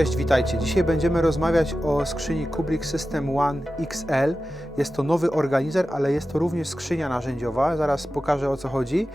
Cześć, witajcie. Dzisiaj będziemy rozmawiać o skrzyni Kubrick System One XL. Jest to nowy organizer, ale jest to również skrzynia narzędziowa. Zaraz pokażę o co chodzi.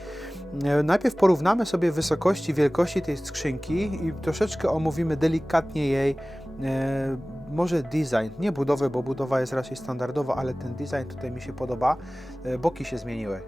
E, Najpierw porównamy sobie wysokości, wielkości tej skrzynki i troszeczkę omówimy delikatnie jej e, może design, nie budowę, bo budowa jest raczej standardowa, ale ten design tutaj mi się podoba. E, Boki się zmieniły.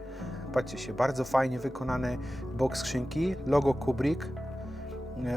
Patrzcie się, bardzo fajnie wykonany bok skrzynki, logo Kubrick,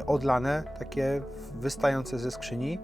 odlane, takie wystające ze skrzyni.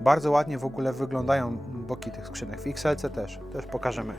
Bardzo ładnie w ogóle wyglądają boki tych skrzynek. W XLC też, też pokażemy.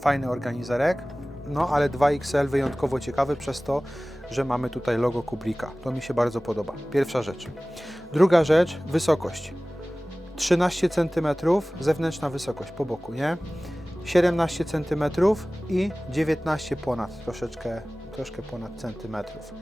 Fajny organizerek, no ale 2XL wyjątkowo ciekawy przez to, że mamy tutaj logo Kubricka. To mi się bardzo podoba. Pierwsza rzecz. Druga rzecz, wysokość. 13 cm zewnętrzna wysokość po boku, nie? 17 cm i 19 ponad, troszeczkę, troszkę ponad centymetrów.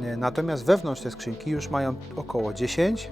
Nie, Natomiast wewnątrz te skrzynki już mają około 10.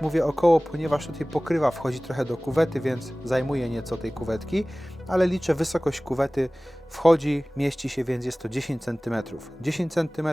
Mówię około, ponieważ tutaj pokrywa wchodzi trochę do kuwety, więc zajmuje nieco tej kuwetki, ale liczę wysokość kuwety wchodzi, mieści się, więc jest to 10 cm. 10 cm,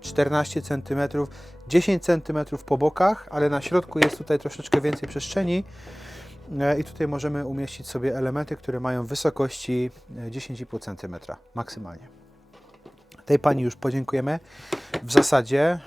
14 cm, 10 cm po bokach, ale na środku jest tutaj troszeczkę więcej przestrzeni. E, I tutaj możemy umieścić sobie elementy, które mają wysokości e, 10,5 cm maksymalnie. Tej pani już podziękujemy. W zasadzie e,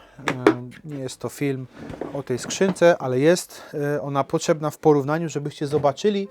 nie jest to film o tej skrzynce, ale jest e, ona potrzebna w porównaniu, żebyście zobaczyli,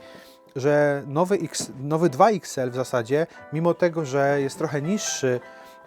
że nowy, X, nowy 2XL w zasadzie, mimo tego, że jest trochę niższy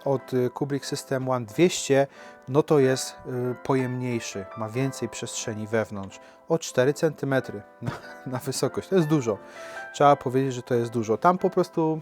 od e, Kubrick System One 200, no to jest pojemniejszy, ma więcej przestrzeni wewnątrz, o 4 cm na, na wysokość. To jest dużo. Trzeba powiedzieć, że to jest dużo. Tam po prostu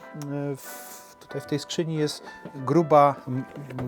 w, tutaj w tej skrzyni jest gruba,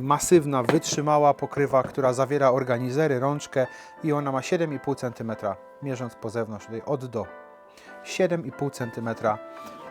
masywna, wytrzymała pokrywa, która zawiera organizery, rączkę i ona ma 7,5 cm, mierząc po zewnątrz, tutaj od do. 7,5 cm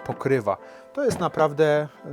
pokrywa. To jest naprawdę yy,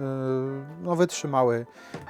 no, wytrzymały,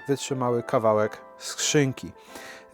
wytrzymały kawałek skrzynki.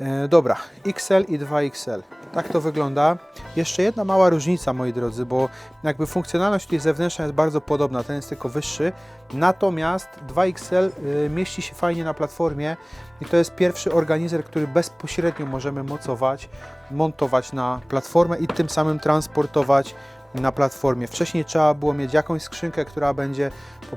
Yy, Dobra, XL i 2XL. Tak to wygląda. Jeszcze jedna mała różnica, moi drodzy, bo jakby funkcjonalność tutaj zewnętrzna jest bardzo podobna, ten jest tylko wyższy. Natomiast 2XL y, mieści się fajnie na platformie i to jest pierwszy organizer, który bezpośrednio możemy mocować, montować na platformę i tym samym transportować na platformie. Wcześniej trzeba było mieć jakąś skrzynkę, która będzie po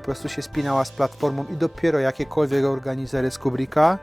prostu się spinała z platformą i dopiero jakiekolwiek organizery z Kubricka,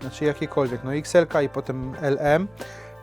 znaczy jakiekolwiek, no XL i potem LM.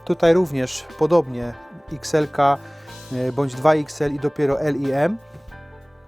Tutaj również podobnie XL y, bądź 2XL i dopiero L i M.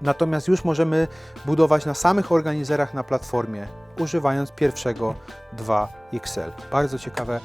Natomiast już możemy budować na samych organizerach na platformie, używając pierwszego 2XL. Bardzo ciekawe,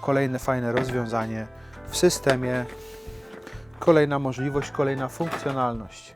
kolejne fajne rozwiązanie w systemie. Kolejna możliwość, kolejna funkcjonalność.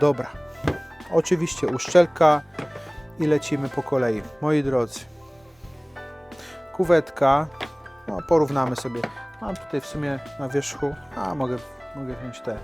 Dobra, oczywiście uszczelka i lecimy po kolei. Moi drodzy, kuwetka, no, porównamy sobie. Mam tutaj w sumie na wierzchu, a mogę, mogę wziąć te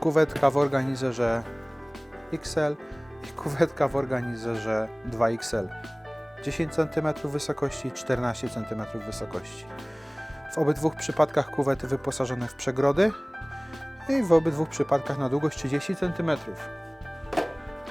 kuwetka w organizerze XL i kuwetka w organizerze 2XL. 10 cm wysokości, 14 cm wysokości. W obydwu przypadkach kuwety wyposażone w przegrody i w obydwu przypadkach na długość 30 cm.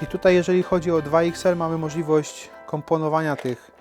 I tutaj jeżeli chodzi o 2XL mamy możliwość komponowania tych,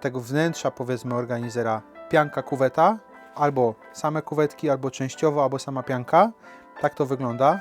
tego wnętrza powiedzmy organizera pianka kuweta albo same kuwetki, albo częściowo, albo sama pianka. Tak to wygląda.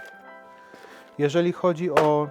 Jeżeli chodzi o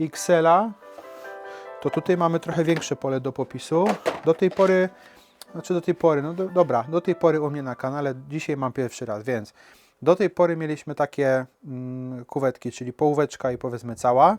XL-a, to tutaj mamy trochę większe pole do popisu. Do tej pory, znaczy do tej pory, no do, dobra, do tej pory u mnie na kanale, dzisiaj mam pierwszy raz, więc do tej pory mieliśmy takie mm, kuwetki, czyli połóweczka i powiedzmy cała.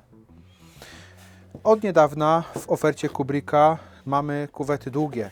Od niedawna w ofercie Kubricka mamy kuwety długie.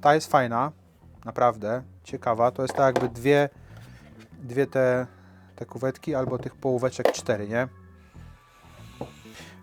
Ta jest fajna, naprawdę ciekawa. To jest tak jakby dwie, dwie te, te kuwetki albo tych połóweczek cztery, nie?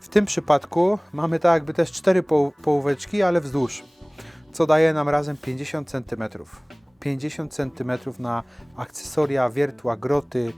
W tym przypadku mamy tak jakby też cztery poł- połóweczki, ale wzdłuż, co daje nam razem 50 cm. 50 cm na akcesoria, wiertła, groty,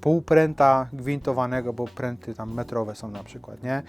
pół pręta gwintowanego, bo pręty tam metrowe są na przykład, nie?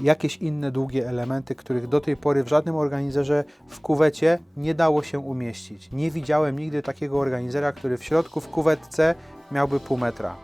Jakieś inne długie elementy, których do tej pory w żadnym organizerze w kuwecie nie dało się umieścić. Nie widziałem nigdy takiego organizera, który w środku w kuwetce miałby pół metra.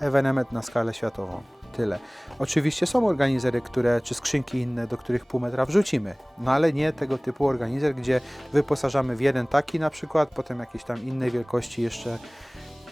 Ewenement na skalę światową. tyle. Oczywiście są organizery, które, czy skrzynki inne, do których pół metra wrzucimy, no ale nie tego typu organizer, gdzie wyposażamy w jeden taki na przykład, potem jakieś tam innej wielkości jeszcze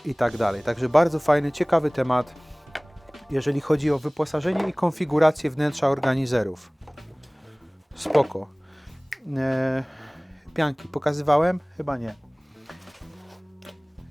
i tak dalej. Także bardzo fajny, ciekawy temat, jeżeli chodzi o wyposażenie i konfigurację wnętrza organizerów. Spoko. E, pianki pokazywałem? Chyba nie.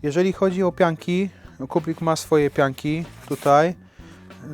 Jeżeli chodzi o pianki, no Kuplik ma swoje pianki tutaj.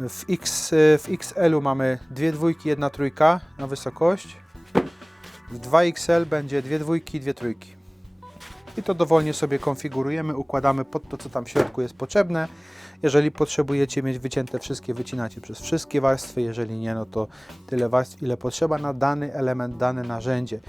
W, X, w XL-u mamy dwie dwójki, jedna trójka na wysokość. W 2XL będzie dwie dwójki, dwie trójki. I to dowolnie sobie konfigurujemy, układamy pod to, co tam w środku jest potrzebne. Jeżeli potrzebujecie mieć wycięte wszystkie, wycinacie przez wszystkie warstwy. Jeżeli nie, no to tyle warstw, ile potrzeba na dany element, dane narzędzie.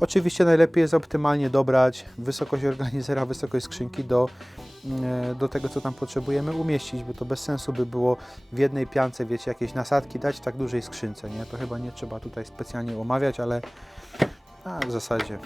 Oczywiście najlepiej jest optymalnie dobrać wysokość organizera, wysokość skrzynki do, e, do tego, co tam potrzebujemy umieścić, bo to bez sensu by było w jednej piance, wiecie, jakieś nasadki dać tak dużej skrzynce, nie? To chyba nie trzeba tutaj specjalnie omawiać, ale a, w zasadzie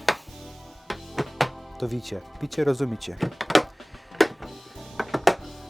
to wicie, wicie, rozumicie.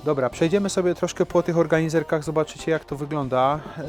Dobra, przejdziemy sobie troszkę po tych organizerkach, zobaczycie jak to wygląda. Yy,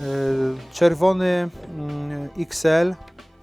Czerwony mm, XL,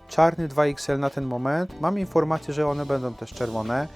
czarny 2XL na ten moment. Mam informację, że one będą też czerwone.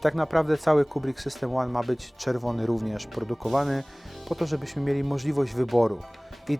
Tak naprawdę cały Kubrick System One ma być czerwony również produkowany, po to, żebyśmy mieli możliwość wyboru. I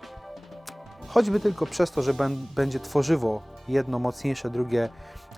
choćby tylko przez to, że będzie tworzywo jedno mocniejsze, drugie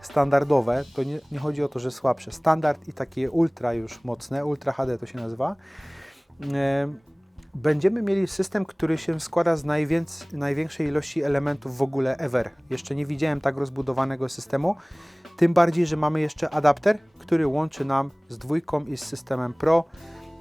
standardowe, to nie, nie chodzi o to, że słabsze. Standard i takie ultra już mocne, ultra HD to się nazywa. E, Będziemy mieli system, który się składa z największej ilości elementów w ogóle ever. Jeszcze nie widziałem tak rozbudowanego systemu. Tym bardziej, że mamy jeszcze adapter, który łączy nam z dwójką i z systemem Pro,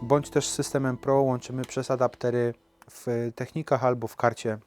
bądź też z systemem Pro łączymy przez adaptery w technikach albo w karcie.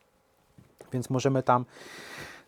Więc możemy tam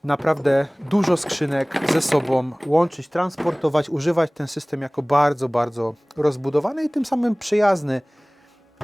naprawdę dużo skrzynek ze sobą łączyć, transportować, używać ten system jako bardzo, bardzo rozbudowany i tym samym przyjazny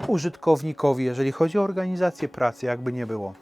użytkownikowi, jeżeli chodzi o organizację pracy, jakby nie było.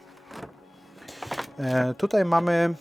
E, tutaj mamy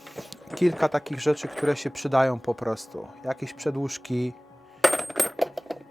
kilka takich rzeczy, które się przydają po prostu. Jakieś przedłużki,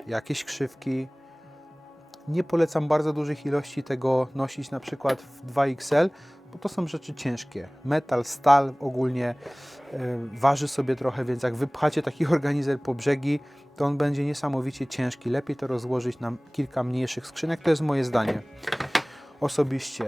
jakieś krzywki. Nie polecam bardzo dużych ilości tego nosić na przykład w 2XL, bo to są rzeczy ciężkie. Metal, stal ogólnie e, waży sobie trochę, więc jak wypchacie taki organizer po brzegi, to on będzie niesamowicie ciężki. Lepiej to rozłożyć na kilka mniejszych skrzynek, to jest moje zdanie. Osobiście.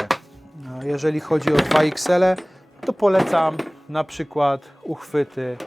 No, Jeżeli chodzi o 2XL, to polecam na przykład uchwyty,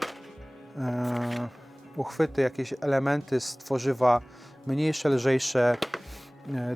e, uchwyty, jakieś elementy z tworzywa, mniejsze, lżejsze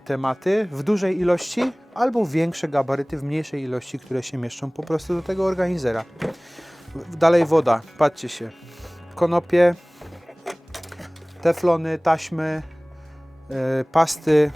tematy w dużej ilości, albo większe gabaryty w mniejszej ilości, które się mieszczą po prostu do tego organizera. Dalej woda, patrzcie się. Konopie, teflony, taśmy, e, pasty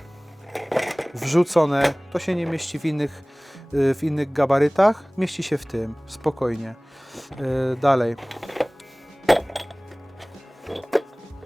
wrzucone. To się nie mieści w innych, e, w innych gabarytach, mieści się w tym, spokojnie. E, Dalej.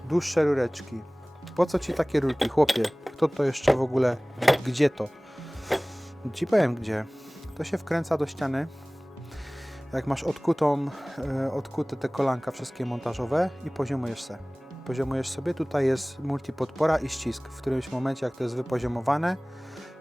Dłuższe rureczki. Po co ci takie rurki, chłopie? Kto to jeszcze w ogóle? Gdzie to? Ci powiem gdzie. To się wkręca do ściany. Jak masz odkutą, e, odkute te kolanka wszystkie montażowe i poziomujesz se. Poziomujesz sobie, tutaj jest multipodpora i ścisk. W którymś momencie, jak to jest wypoziomowane,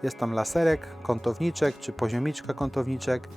jest tam laserek, kątowniczek, czy poziomiczka kątowniczek,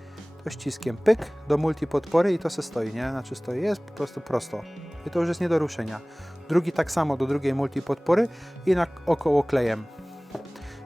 to ściskiem pyk do multipodpory i to se stoi, nie? Znaczy stoi, jest po prostu prosto. I to już jest nie do ruszenia. Drugi tak samo do drugiej multipodpory i na około klejem.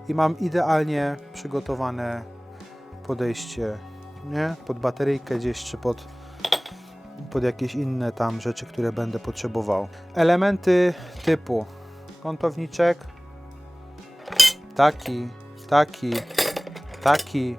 I mam idealnie przygotowane podejście, nie? Pod bateryjkę gdzieś, czy pod, pod jakieś inne tam rzeczy, które będę potrzebował. Elementy typu kątowniczek, taki, taki, taki,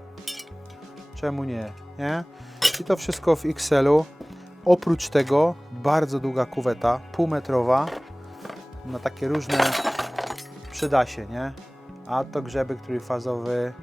czemu nie, nie? I to wszystko w XL-u. Oprócz tego bardzo długa kuweta, półmetrowa, na takie różne przyda się, nie? A to grzebek trójfazowy,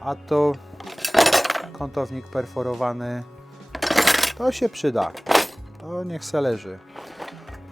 a to kątownik perforowany. To się przyda. To niech se leży.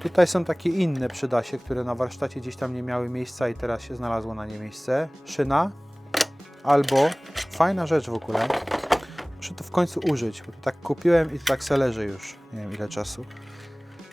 Tutaj są takie inne przydasie, które na warsztacie gdzieś tam nie miały miejsca i teraz się znalazło na nie miejsce. Szyna albo fajna rzecz w ogóle. W końcu użyć, bo to tak kupiłem i to tak se leży już. Nie wiem ile czasu.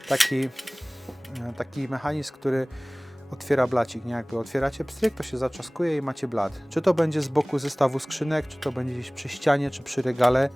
Taki, e, taki mechanizm, który otwiera blacik, nie? Jakby otwieracie pstryk, to się zaczaskuje i macie blat. Czy to będzie z boku zestawu skrzynek, czy to będzie gdzieś przy ścianie, czy przy regale.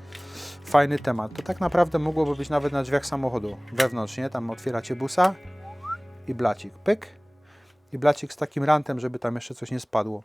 Fajny temat. To tak naprawdę mogłoby być nawet na drzwiach samochodu, wewnątrz, nie? Tam otwieracie busa i blacik, pyk. I blacik z takim rantem, żeby tam jeszcze coś nie spadło.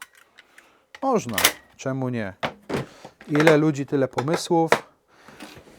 Można, czemu nie? Ile ludzi, tyle pomysłów.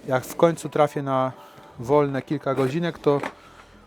Jak w końcu trafię na wolne kilka godzinek, to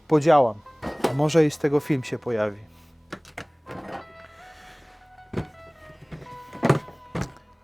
podziałam. A może i z tego film się pojawi.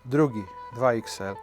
Drugi, 2XL.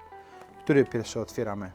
Który pierwszy otwieramy?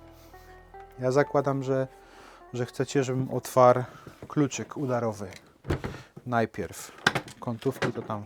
Ja zakładam, że, że chcecie, żebym otwarł kluczyk udarowy. Najpierw. Kątówki to tam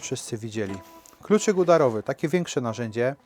wszyscy widzieli. Kluczyk udarowy, takie większe narzędzie.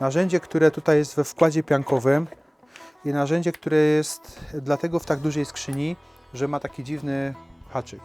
Narzędzie, które tutaj jest we wkładzie piankowym i narzędzie, które jest dlatego w tak dużej skrzyni, że ma taki dziwny haczyk.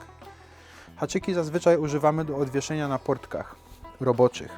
Haczyki zazwyczaj używamy do odwieszenia na portkach roboczych.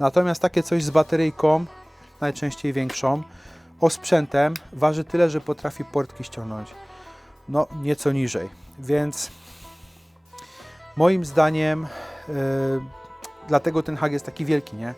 Natomiast takie coś z bateryjką, najczęściej większą, osprzętem, waży tyle, że potrafi portki ściągnąć. No, nieco niżej. Więc moim zdaniem, yy, dlatego ten hak jest taki wielki, nie?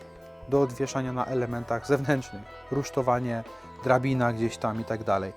Do odwieszania na elementach zewnętrznych. Rusztowanie, drabina gdzieś tam i tak dalej.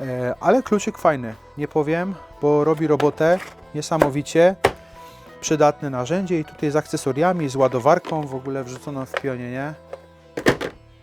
E, Ale kluczyk fajny, nie powiem, bo robi robotę niesamowicie. Przydatne narzędzie i tutaj z akcesoriami, z ładowarką w ogóle wrzuconą w pionie, nie?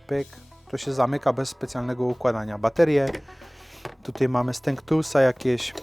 Pyk, to się zamyka bez specjalnego układania. Baterie, tutaj mamy Stank Toolsa jakieś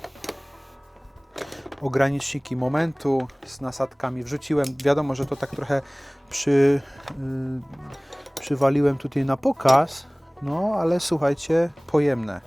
ograniczniki momentu z nasadkami wrzuciłem. Wiadomo, że to tak trochę przy, yy, przywaliłem tutaj na pokaz, no ale słuchajcie, pojemne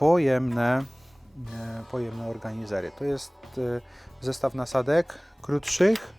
pojemne, pojemne organizery. To jest e, zestaw nasadek krótszych.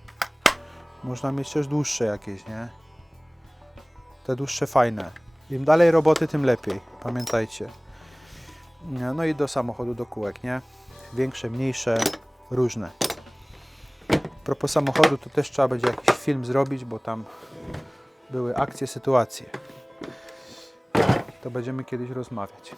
Można mieć też dłuższe jakieś, nie? Te dłuższe fajne. Im dalej roboty, tym lepiej. Pamiętajcie. No i do samochodu, do kółek, nie? Większe, mniejsze, różne. A propos samochodu, to też trzeba będzie jakiś film zrobić, bo tam były akcje, sytuacje. To będziemy kiedyś rozmawiać.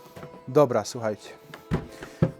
Dobra, słuchajcie.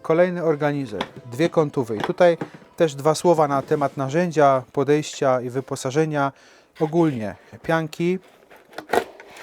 Kolejny organizer, dwie kątówy. I tutaj też dwa słowa na temat narzędzia, podejścia i wyposażenia. Ogólnie pianki,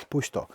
puść to.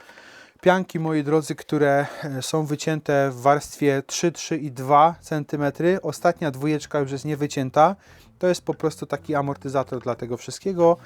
Pianki, moi drodzy, które e, są wycięte w warstwie 3, 3 i 2 cm. Ostatnia dwójeczka już jest niewycięta. To jest po prostu taki amortyzator dla tego wszystkiego.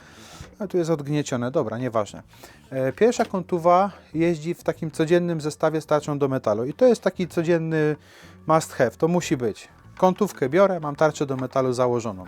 A tu jest odgniecione, dobra, nieważne. E, Pierwsza kątuwa jeździ w takim codziennym zestawie z tarczą do metalu i to jest taki codzienny must have, to musi być. Kątówkę biorę, mam tarczę do metalu założoną.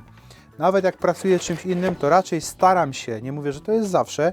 Nawet jak pracuję czymś innym, to raczej staram się, nie mówię, że to jest zawsze,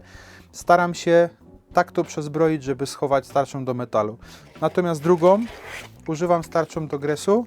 staram się tak to przezbroić, żeby schować starczą do metalu. Natomiast drugą używam starczą do gresu,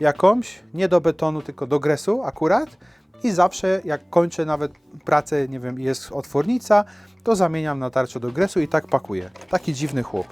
jakąś, nie do betonu, tylko do gresu akurat i zawsze jak kończę nawet pracę, nie wiem, jest otwornica, to zamieniam na tarczę do gresu i tak pakuję. Taki dziwny chłop.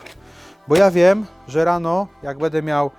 Bo ja wiem, że rano jak będę miał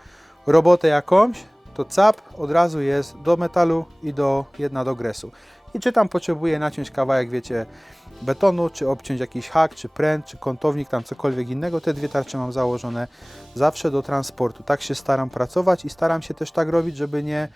robotę jakąś, to cap od razu jest do metalu i do jedna do gresu. I czy tam potrzebuję naciąć kawałek, wiecie, betonu, czy obciąć jakiś hak, czy pręt, czy kątownik, tam cokolwiek innego, te dwie tarcze mam założone zawsze do transportu. Tak się staram pracować i staram się też tak robić, żeby nie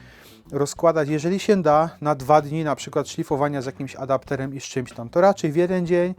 rozkładać, jeżeli się da, na dwa dni, na przykład szlifowania z jakimś adapterem i z czymś tam, to raczej w jeden dzień,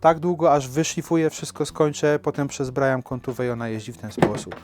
tak długo, aż wyszlifuję, wszystko skończę, potem przezbrajam kątówę i ona jeździ w ten sposób.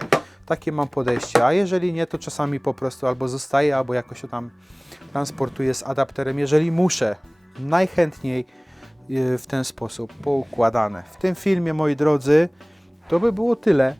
Takie mam podejście, a jeżeli nie, to czasami po prostu albo zostaje, albo jakoś to tam transportuję z adapterem, jeżeli muszę, najchętniej w ten sposób, poukładane. W tym filmie, moi drodzy, to by było tyle.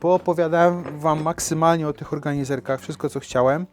Poopowiadałem Wam maksymalnie o tych organizerkach, wszystko co chciałem.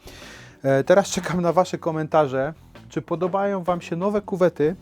E, Teraz czekam na Wasze komentarze. Czy podobają Wam się nowe kuwety?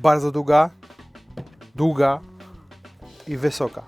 Bardzo długa, długa i wysoka.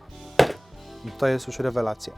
To jest już rewelacja.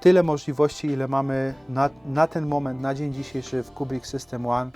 Tyle możliwości, ile mamy na, na ten moment, na dzień dzisiejszy w Kubrick System One.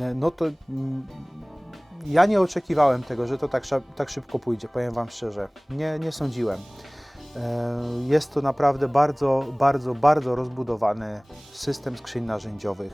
E, No to mm, ja nie oczekiwałem tego, że to tak, tak szybko pójdzie, powiem Wam szczerze. Nie, nie sądziłem. E, Jest to naprawdę bardzo, bardzo, bardzo rozbudowany system skrzyń narzędziowych.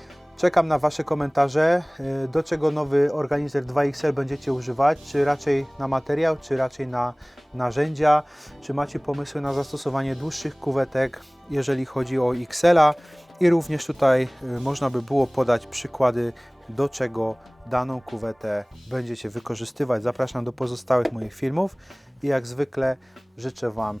Czekam na Wasze komentarze, y, do czego nowy organizer 2XL będziecie używać, czy raczej na materiał, czy raczej na narzędzia, czy macie pomysły na zastosowanie dłuższych kuwetek, jeżeli chodzi o XL-a i również tutaj y, można by było podać przykłady, do czego daną kuwetę będziecie wykorzystywać. Zapraszam do pozostałych moich filmów i jak zwykle życzę Wam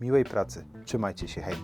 miłej pracy. Trzymajcie się, hej!